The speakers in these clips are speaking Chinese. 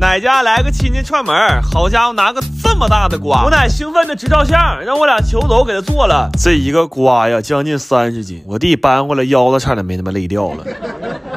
奶家来个亲戚串门，好家伙，拿个这么大的瓜，我奶兴奋的直照相，让我俩求走给他做了。这一个瓜呀，将近三十斤，我弟搬过来腰子差点没他妈累掉了。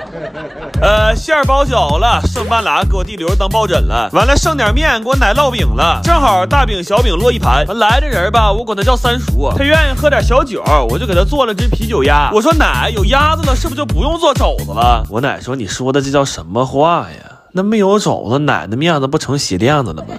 呃，馅儿包饺了，剩半拉给我弟留着当抱枕了。完了，剩点面给我奶烙饼了，正好大饼小饼摞一盘。来这人吧，我管他叫三叔，他愿意喝点小酒，我就给他做了只啤酒鸭。我说奶有鸭子了，是不是就不用做肘子了？我奶说你说的这叫什么话呀？那没有肘子，奶奶面子不成鞋垫子了吗？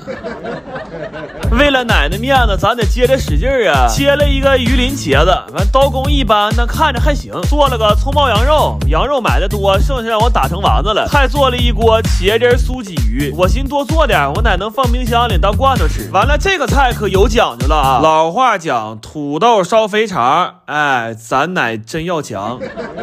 为了奶奶面子，咱得接着使劲儿啊！切了一个鱼鳞茄子，完刀工一般，但看着还行。做了个葱爆羊肉，羊肉买的多，剩下让我打成丸子了。还做了一锅茄汁酥鲫鱼，我寻多做点，我奶能放冰箱里当罐头吃。完了，这个菜可有讲究了啊！老话讲，土豆烧肥肠，哎，咱奶真要强。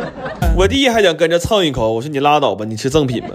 我弟还想跟着蹭一口，我说你拉倒吧，你吃赠品吧。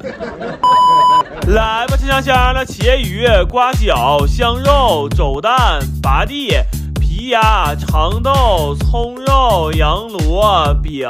来吧，吃香香的茄鱼、瓜饺、香肉、肘蛋、拔地、皮鸭、长豆、葱肉、羊螺饼、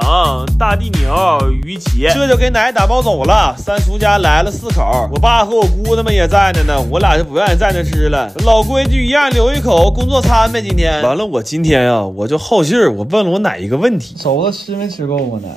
大地牛、鱼鳍，这就给奶打包走了。三叔家来了四口，我爸和我姑他们也在呢呢，我俩就不愿意在那吃了。老规矩一样，留一口工作餐呗。今天完了，我今天啊，我就好信儿，我问了我奶一个问题：肘子吃没吃够啊，奶？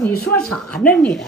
你说啥呢你？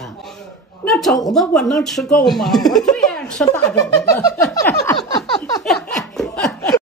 那肘子我能吃够吗？我最爱吃大肘子。